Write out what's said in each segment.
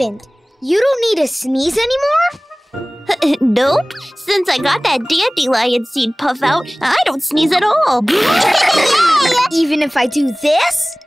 elephant. You don't need to sneeze anymore? nope. Since I got that dandelion seed puff out, I don't sneeze at all. Even if I do this?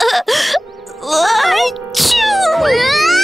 Jerry!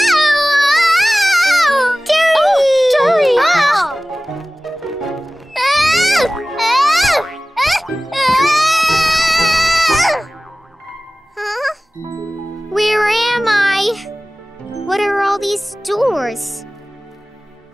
What are all these doors?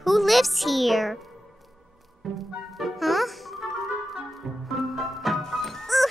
Who lives here? Huh? Ugh.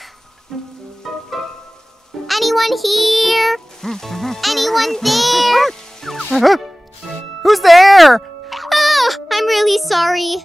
Anyone here? Anyone there? Who's there? Oh, I'm really sorry.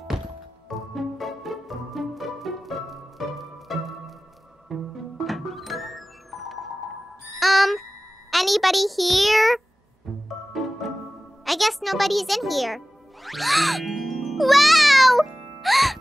Um, anybody here? I guess nobody's in here. wow!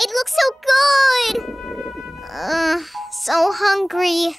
it looks so good! Uh, so hungry.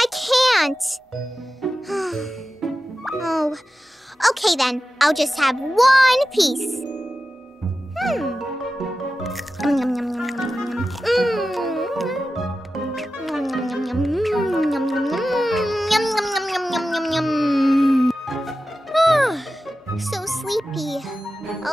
I can't. oh, okay then. I'll just have one piece. Hmm.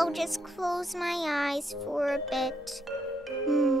I'll just close my eyes for a bit. Hmm.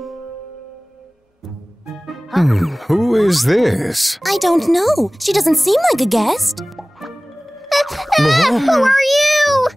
Hmm, who is this? I don't know. She doesn't seem like a guest. Who are you?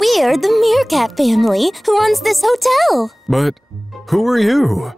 We're the Meerkat family who runs this hotel. But who are you?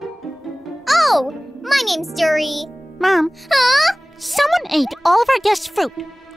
Oh, my name's Dury. Mom, Huh? someone ate all of our guests' fruit.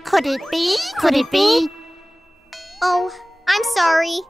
Could it be? Could it be? Oh, I'm sorry.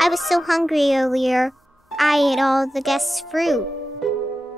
I was so hungry earlier. I ate all the guests' fruit.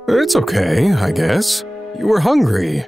It's okay, I guess. You were hungry.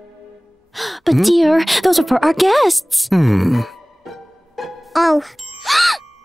But dear, those are for our guests. Hmm. Oh.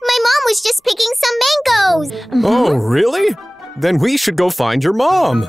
My mom was just picking some mangoes. Oh, really? Then we should go find your mom.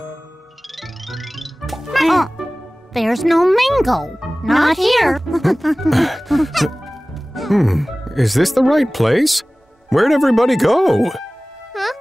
Oh, there's no mango. Not here. Hmm. Is this the right place? Where'd everybody go? Huh?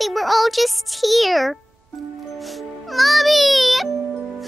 They were all just here. Mommy!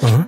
Huh?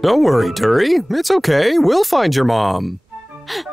Don't worry, Dury. It's okay. We'll find your mom.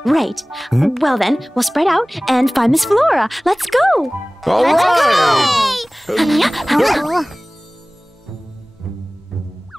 Right. Well then, we'll spread out and find Miss Flora. Let's go. All right.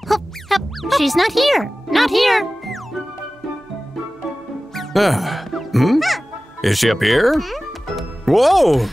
Hup, hup. She's not here. Not here. Ah, hmm? Is she up here? Whoa!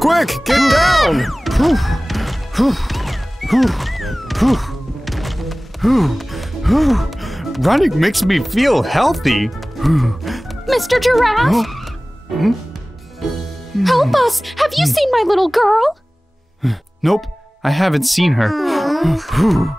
Quick, get down! Running makes me feel healthy. Mr. Giraffe? Help us! Have you seen my little girl? Nope, I haven't seen her. Oh,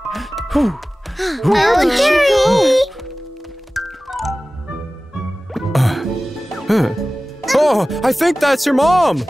Dury! Oh, I think that's your mom! Mom!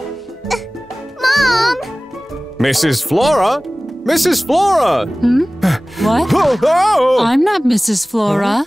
Mrs. Flora! Mrs. Flora! Hmm? What? Oh, oh! I'm not Mrs. Flora.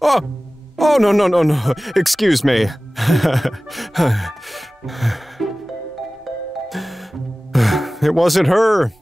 oh, oh, no, no, no, no. Excuse me. it wasn't her.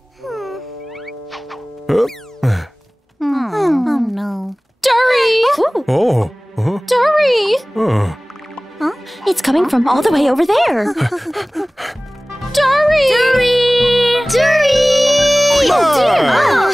All the way over there. Dury! Dury! Ah!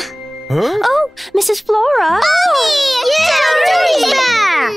Huh? Oh, Mrs. Flora. Oh, Yeah,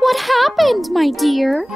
What happened, my dear?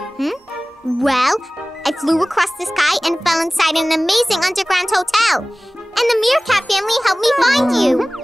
Well, I flew across the sky and fell inside an amazing underground hotel. And the Meerkat family helped me find you.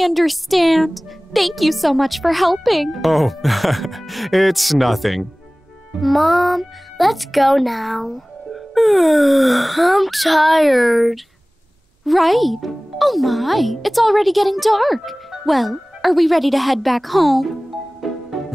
I understand. Thank you so much for helping. Oh, it's nothing. Mom, let's go now. I'm tired. Right. Oh my, it's already getting dark. Well, are we ready to head back home?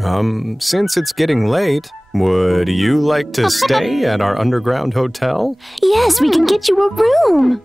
Um, since it's getting late, would you like to stay at our underground hotel? Yes, we can get you a room.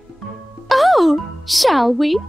Oh, shall we?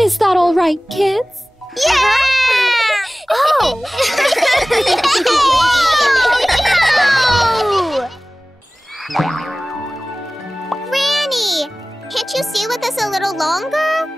Is that all right, kids? Yeah! Uh-huh. Oh! Granny! Can't you stay with us a little longer?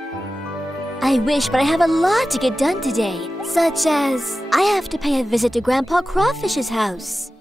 I wish, but I have a lot to get done today. Such as, I have to pay a visit to Grandpa Crawfish's house.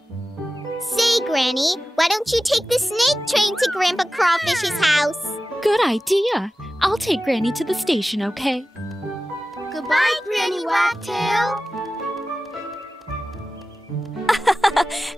Say, Granny, why don't you take the snake train to Grandpa Crawfish's house? Good idea. I'll take Granny to the station, okay? Goodbye, Granny Wagtail.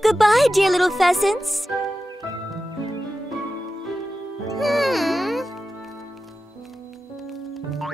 Goodbye, dear little pheasants. Hmm.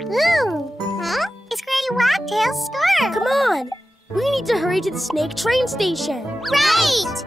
Ooh, huh? It's Granny Wagtail's scarf. Come on! We need to hurry to the snake train station. Right!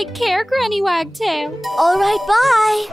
Take care, Granny Wagtail. All right, bye.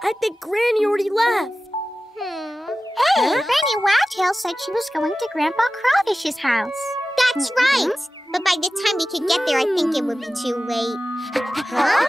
I think Granny already left. Hmm. Hey, Granny Wagtail said she was going to Grandpa Crawfish's house. That's right. But by the time we could get there, I think it would be too late. Huh?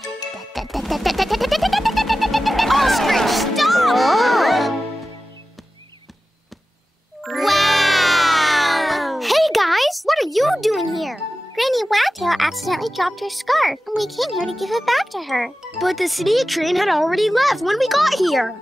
Ostrich, stop! Wow! Accidentally dropped her scarf, and we came here to give it back to her. But the snake train had already left when we got here.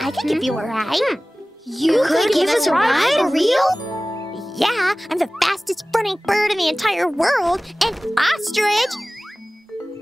I could give you a ride. You, could, give, us a ride, for real? Yeah, I'm the fastest running bird in the entire world, an ostrich.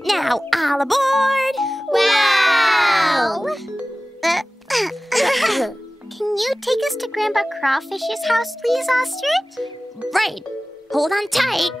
Now, all aboard! Wow! Uh, can you take us to Grandpa Crawfish's house, please, ostrich? Right. Hold on tight.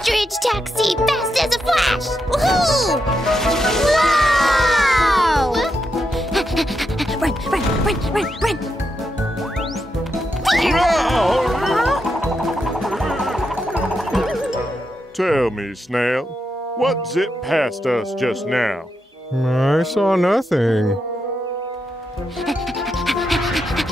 Ostrich taxi, fast as a flash! Woohoo! Wow! Run, run, run, run, run. Tell me, Snail, what zipped past us just now? I saw nothing.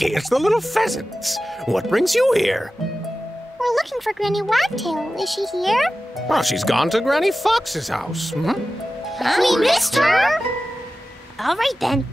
Looky, it's the little pheasants. What brings you here? We're looking for Granny Wagtail. Is she here? Well, she's gone to Granny Fox's house. Hmm? We missed her? All right then.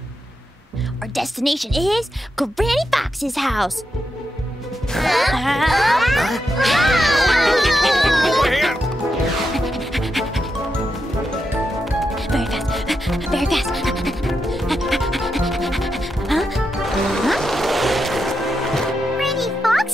Our destination is Granny Fox's house. Very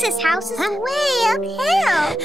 Granny Fox's house is way uphill.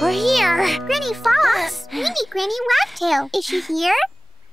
We're here. Granny Fox. We need Granny Wagtail. Is she here?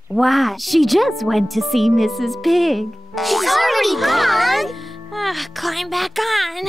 Why, she just went to see Mrs. Pig. She's already gone. Ah, climb back on.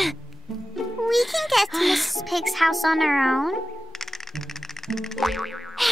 We can get to Mrs. Pig's house on our own.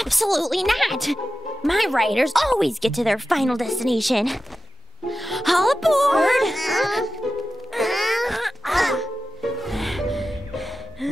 Absolutely not. My riders always get to their final destination. All aboard!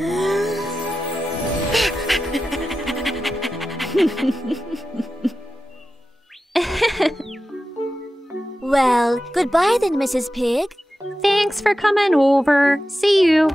Well, goodbye then, Mrs. Pig. Thanks for coming over. See you.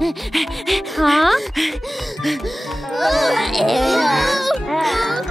Huh?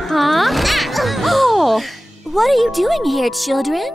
Huh? Oh, What are you doing here, children?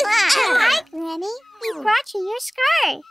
Hi, Granny. We brought you your scarf.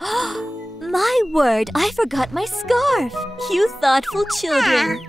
My word, I forgot my scarf. You thoughtful children.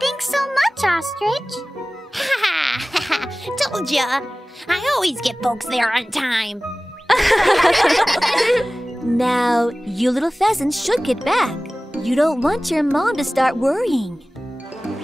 Thanks so much, Ostrich. Ha ha! Told ya. I always get folks there on time. Now, you little pheasants should get back. You don't want your mom to start worrying.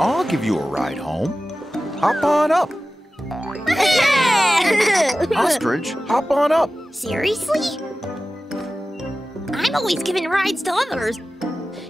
I'll give you a ride home. Hop on up. Ostrich, hop on up. Seriously? I'm always giving rides to others.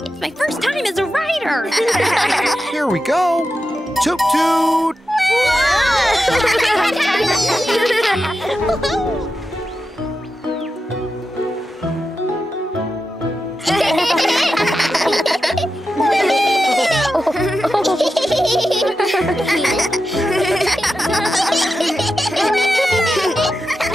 It's my first time as a rider. Here we go. Toot toot.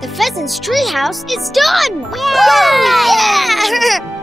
The pheasant's treehouse is done! Yeah! Our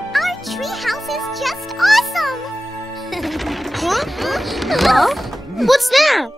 Huh? What's that?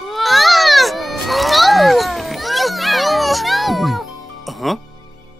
Ah! No! Huh?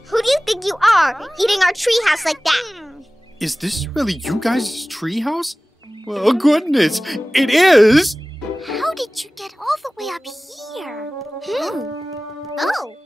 Who do you think you are, eating our treehouse like that? Is this really you guys' treehouse? Well, goodness, it is! How did you get all the way up here? Hmm. Oh.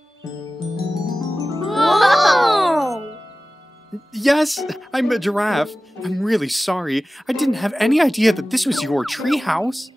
Whoa! Yes, I'm a giraffe. I'm really sorry. I didn't have any idea that this was your treehouse.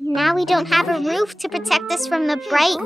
Now we don't have a roof to protect us from the bright,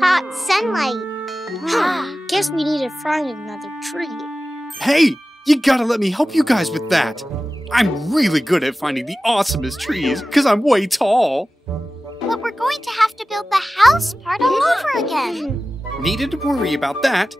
hot sunlight. Guess we need to find another tree. Hey, you gotta let me help you guys with that. I'm really good at finding the awesomest trees because I'm way tall. But we're going to have to build the house part all over again. Needed to worry about that.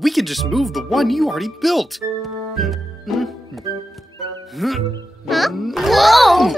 We can just move the one you already built. Huh? Whoa!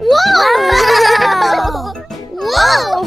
Whoa! Whoa!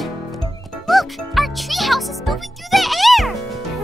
Look, our treehouse is moving through the air.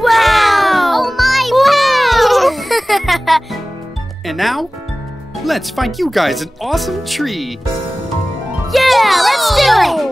Wow! Oh my! Wow! And now, let's find you guys an awesome tree. Yeah, let's do it!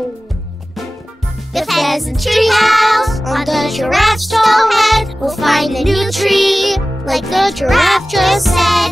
The pheasant treehouse on the giraffe's tall head. We'll find a new tree, like the giraffe just said.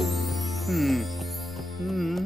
Hmm. Hmm.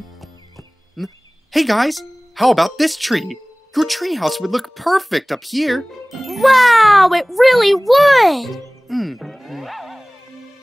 Hmm. Hey guys, how about this tree? Your treehouse would look perfect up here. Wow, it really would! Hmm.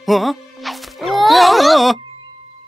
Huh? Whoa! Ah!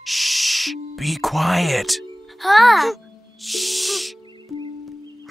Shh. Be quiet. Huh?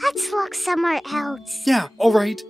Shh. Let's look somewhere else. Yeah, all right.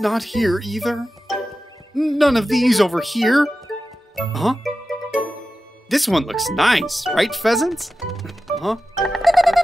Not here either. None of these over here. Huh? This one looks nice, right, pheasants? Huh?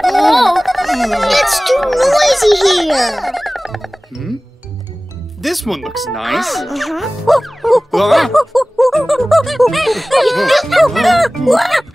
Whoa! It's too noisy here. Hmm? This one looks nice. Uh-huh. Ah!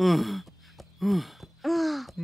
Mm.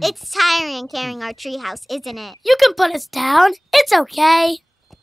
it's tiring carrying our treehouse, isn't it? You can put us down. It's okay.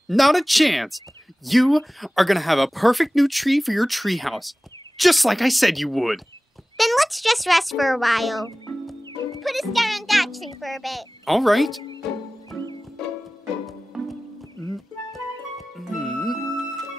Not a chance. You are gonna have a perfect new tree for your treehouse, just like I said you would. Then let's just rest for a while. Put us down on that tree for a bit. All right.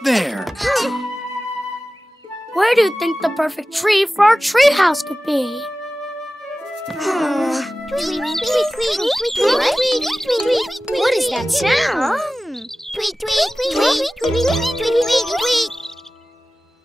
there? Where do you think the perfect tree for our treehouse could be? What is that sound?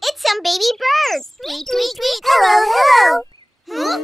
It's some baby birds. Tweet, tweet, tweet. Hello, hello. Huh?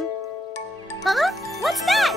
Huh? What's that?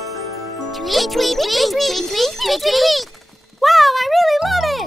Tweet, tweet, tweet, tweet, tweet, tweet, tweet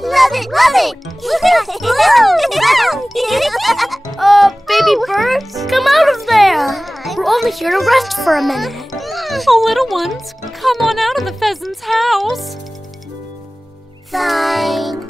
it! Love it, love it. Uh, baby birds, come out of there! We're only here to rest for a minute. Oh, little ones, come on out of the pheasant's house. Fine.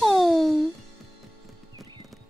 Oh.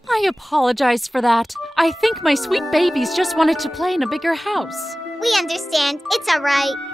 I apologize for that. I think my sweet babies just wanted to play in a bigger house. We understand. It's all right.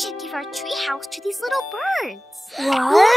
We should give our treehouse to these little birds. What?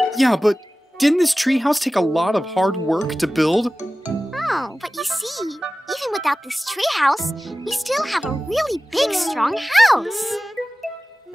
No! Yeah, but didn't this treehouse take a lot of hard work to build? Oh, but you see, even without this treehouse, we still have a really big, strong house.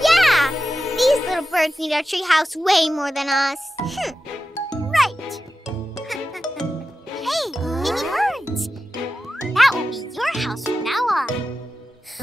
yeah! These little birds need our treehouse way more than us. right.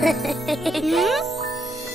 Now on.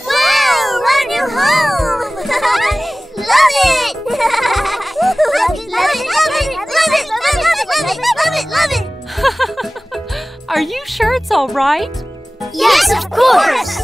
wow, our new home! love it! love it, love it, love it, love it, love it, love it, love it, love it! Are you sure it's all right? Yes, of course!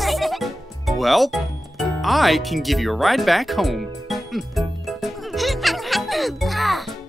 Well, I can give you a ride back home.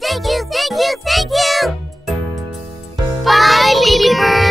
Thank you, thank you, thank you! Bye, baby birds!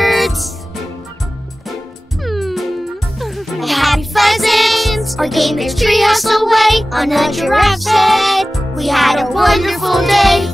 Happy pheasants! Our game is treehouse away on a giraffe's head. We had a wonderful day.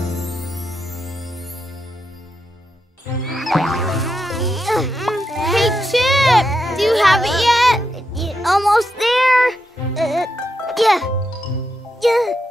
Hey, Chip! Do you have it yet? Almost there. Uh, yeah. Yeah.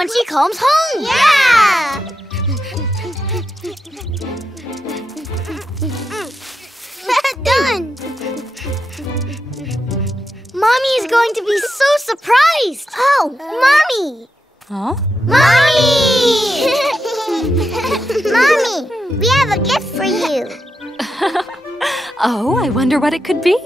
When she comes home. Yeah! Done! Mommy is going to be so surprised! Oh, Mommy! Huh? Mommy! Mommy, we have a gift for you. Oh, I wonder what it could be.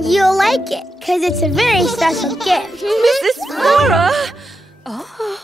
You'll like it, because it's a very special gift. Mrs. Flora! Uh, Oh.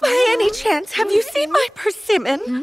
By any chance, have you seen my persimmon? Hmm?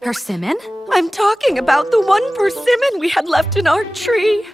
Persimmon? I'm talking about the one persimmon we had left in our tree.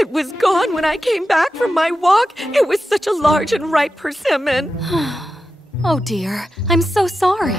It was gone when I came back from my walk. It was such a large and ripe persimmon. Oh dear, I'm so sorry.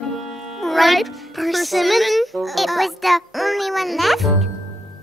Ripe persimmon? It was the only one left?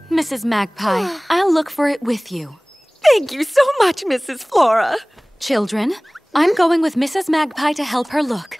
Mrs. Magpie, I'll look for it with you. Thank you so much, Mrs. Flora. Children, I'm going with Mrs. Magpie to help her look.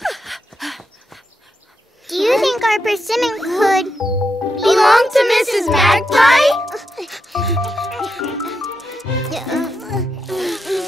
Do you think our persimmon could belong to Mrs. Magpie?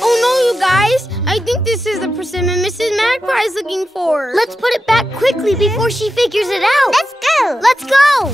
Oh no, you guys! I think this is the persimmon Mrs. Magpie is looking for. Let's put it back quickly before she figures it out. Let's go. Let's go.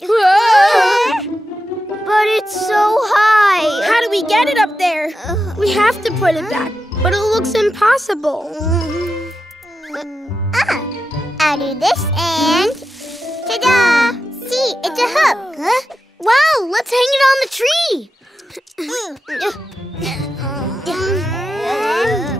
But get it up there? We have to put it back, but it looks impossible. Ah, I'll do this and ta-da! See, it's a hook. Huh? Wow, let's hang it on the tree.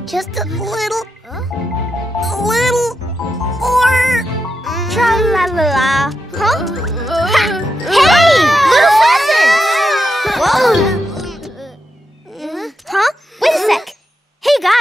Just a little, a little more. Tra la la la. Huh?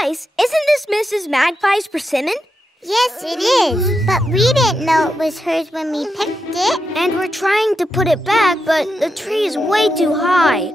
Guys, isn't this Mrs. Magpie's persimmon? Yes, it is. But we didn't know it was hers when we picked it. And we're trying to put it back, but the tree is way too high.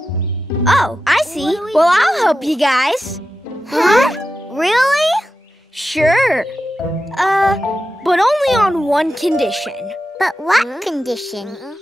Oh, I see. Well, I'll help you guys. Huh? Really? Sure. Uh, but only on one condition. But what condition?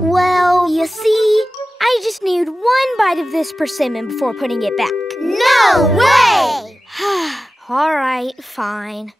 Well, you see, I just need one bite of this persimmon before putting it back. No way! All right, fine.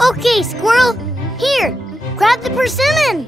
Okay, squirrel. Here, grab the persimmon.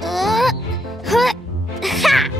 Uh, huh, ha!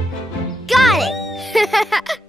Got it.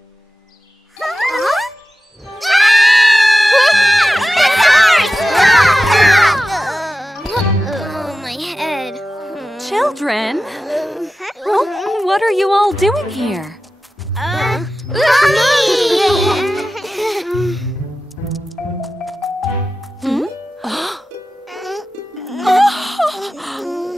oh, my head. Children? Well, what are you all doing here? Uh, Mommy!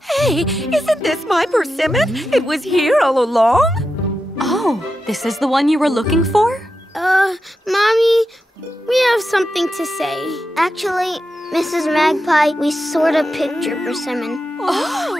Hey, isn't this my persimmon? It was here all along. Oh, this is the one you were looking for? Uh, Mommy, we have something to say. Actually, Mrs. Magpie, we sort of picked your persimmon. Oh.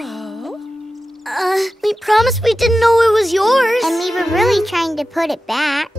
We promised we didn't know it was yours. And we were really trying to put it back.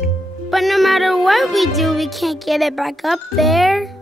But no matter what we do, we can't get it back up there.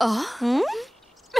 Oh?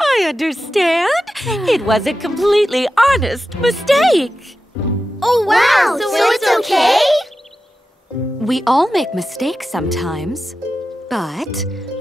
I understand. It was a completely honest mistake. Oh, wow. So, it's okay? We all make mistakes sometimes. But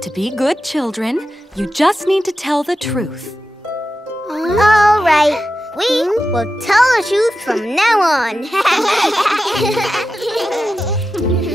to be good children, you just need to tell the truth. All right. We will tell the truth from now on.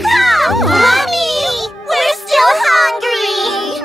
Come, Mommy! We're still hungry!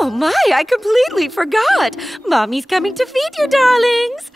Oh my, I completely forgot. Mommy's coming to feed you, darlings.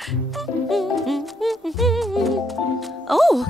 Oh,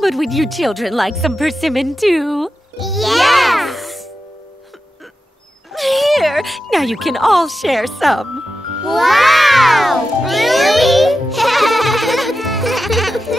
but would you children like some persimmon too? Yes! Here, now you can all share some. Wow! Really?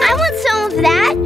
I want some of that.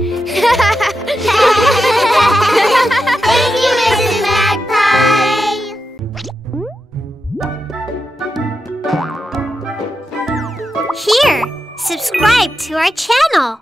Thank you, Mrs. Magpie. Here, subscribe to our channel.